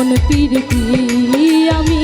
এমন পিরতি আমি?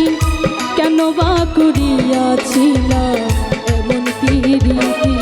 কেন বা করিয়াছিলাম এমন পিরতি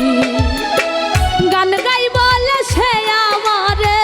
গান গাই বলে সে আমারে।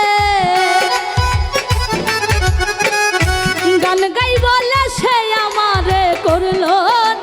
গান গাই বলে সে আমারে করল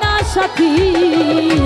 না সাথী।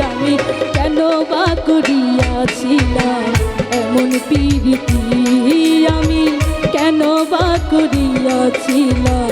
আমি কেন বা করিয়াছিলাম এমন পিরিতি আমি? কেন বা করিয়াছিলাম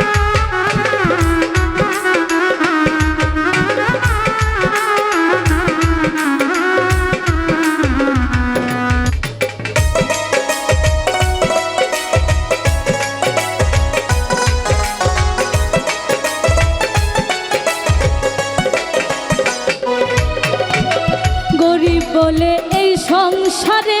বলে এই সংসারে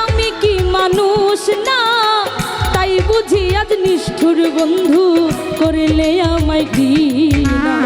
আমি কি মানুষ না? তাই বুঝি আজ নিষ্ঠুর বন্ধু করলে আমায় ঘৃণা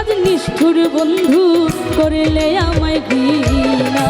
বুঝি নিষ্ঠুর বন্ধু করলে আমায় ঘৃণা।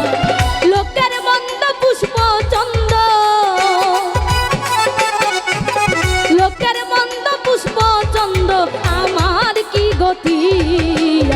লোকের মন্দ পুষ্প চন্দ। লোকের মন্দ পুষ্প চন্দ, আমার কি গতি?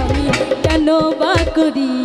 আমি কেন বা করিয়াছিলাম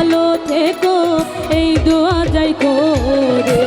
ভালো থেকো, এই দোয়া যাই করে।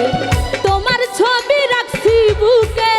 তোমার ছবি রাখছি বুকে।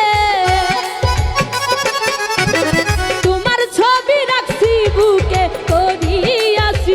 তোমার ছবি রাখছি বুকে করিয়াছি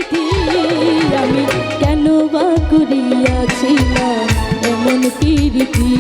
আমি। কেন বা করিয়াছি না এমন কীর্তি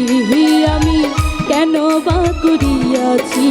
আমি। কেন বা করিয়াছি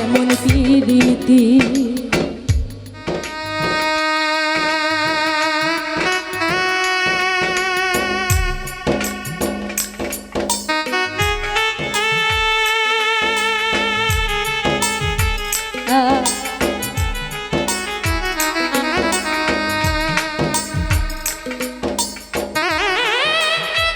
এমন কীর্তি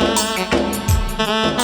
নষ্ট করলে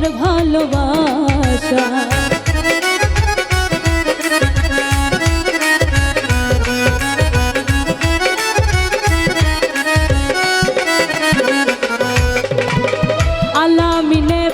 আমার ভালোবাসা।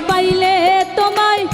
পাইলে তোমায়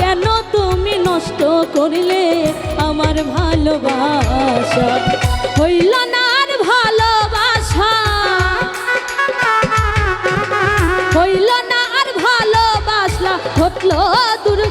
কেন তুমি নষ্ট করলে আমার ভালোবাসা? হইল